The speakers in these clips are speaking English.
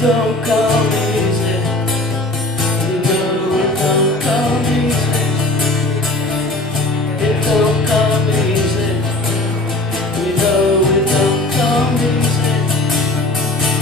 don't come easy. You know it don't come easy. It don't come easy. You know it don't come easy.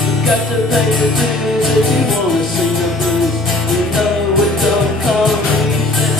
You got to pay the dues if you wanna sing the blues. You know it don't come easy.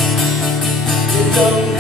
Don't.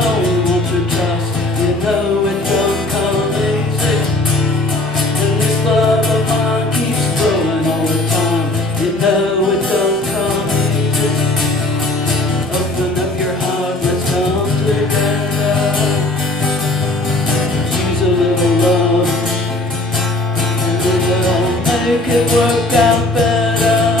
it worked out better.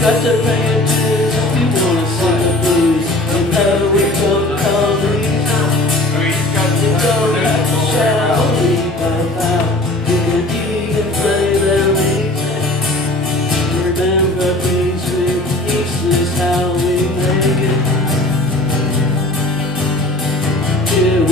Got to bring it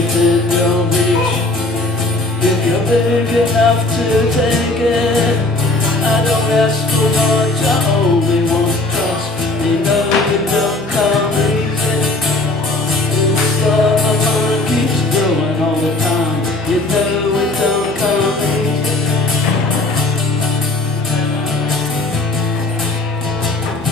If you're big enough to take